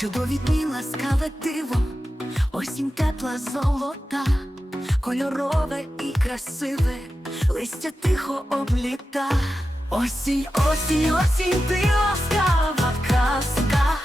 Чудові дні ласкаве диво, осінь тепла золота, кольорове і красиве, листя тихо обліта. Осінь, осінь, осінь, ти ласкава казка,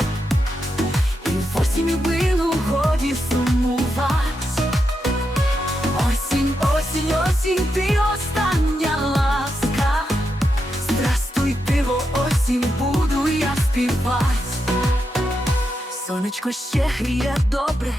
і в осінь любину годі сумувать. Осінь, осінь, осінь, ти остання Сонечко ще гріє добре,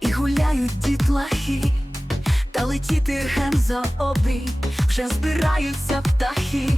і гуляють дітлахи, та летіти ген за обрій, вже збираються птахи.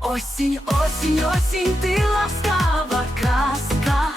Осінь, осінь, осінь, ти ласкава казка,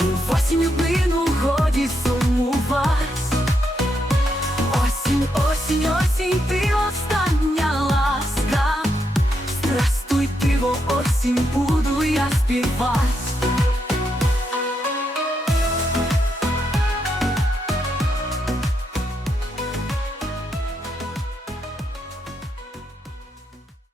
і в осінь любину годі сумувать. Осінь, осінь, осінь, ти остання ласка. Здрастуй, диво, осінь, буду я співать.